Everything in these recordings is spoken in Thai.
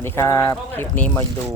วัสดีครับ คลิปนี้มาดู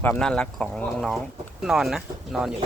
ความน่ารักของน้องๆ นอนนะ นอนอยู่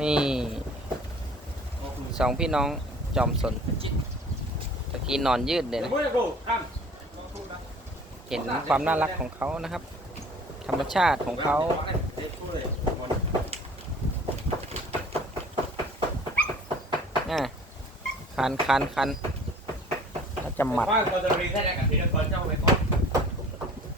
นี่สองพี่น้องจอมสนตะกี้นอนยืดเลยนะ เห็นความน่ารักของเขานะครับ ธรรมชาติของเขาน่ะคันคันคัน จะหมัด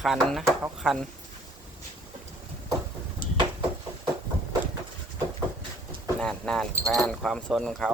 คันนะเขาคันนานนานแฟนความซนของเขา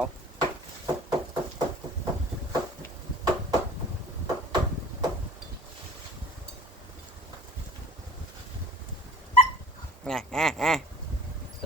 ไงอะอะ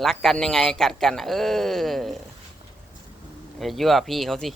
รักกันยังไงกัดกันเอออย่ายั่วพี่เขาสิ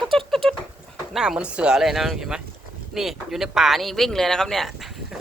กระจุดกระจุดหน้าเหมือนเสือเลยนะเห็นไหมนี่อยู่ในป่านี่วิ่งเลยนะครับเนี่ย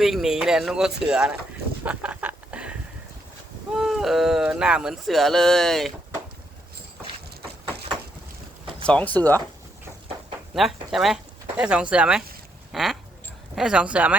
วิ่งหนีเลยนึกว่าเสือนะเออหน้าเหมือนเสือเลยสองเสือนะใช่ไหมได้สองเสือไหม ฮะได้สองเสือไหม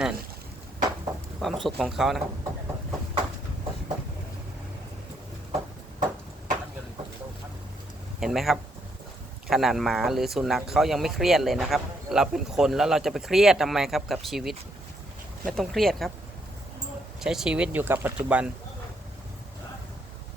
นั่น ความสุขของเขานะครับเห็นไหมครับ ขนาดหมาหรือสุนัขเขายังไม่เครียดเลยนะครับ เราเป็นคนแล้วเราจะไปเครียดทำไมครับกับชีวิต ไม่ต้องเครียดครับ ใช้ชีวิตอยู่กับปัจจุบัน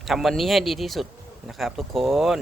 ทำวันนี้ให้ดีที่สุดนะครับ ทุกคน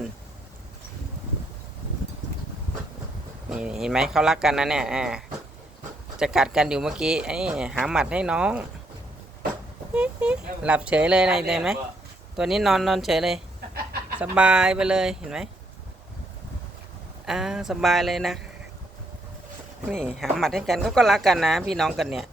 นี่เห็นไหมเขารักกันนะเนี่ยอ่าจะกัดกันอยู่เมื่อกี้ไอ้หาหมัดให้น้อง หลับเฉยเลยนะเห็นไหมตัวนี้นอนนอนเฉยเลย สบายไปเลยเห็นไหมอ่าสบายเลยนะนี่หาหมัดให้กันเขาก็รักกันนะ พี่น้องกันเนี่ย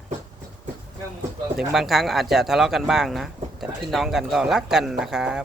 ถึงบางครั้งอาจจะทะเลาะกันบ้างนะ แต่พี่น้องกันก็รักกันนะครับ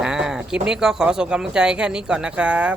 อ่าคลิปนี้ก็ขอส่งกำลังใจแค่นี้ก่อนนะครับ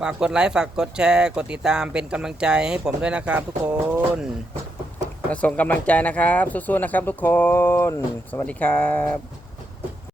ฝากกดไลค์ฝากกดแชร์กดติดตามเป็นกำลังใจให้ผมด้วยนะครับ ทุกคนมาส่งกำลังใจนะครับสู้ๆนะครับ ทุกคน สวัสดีครับ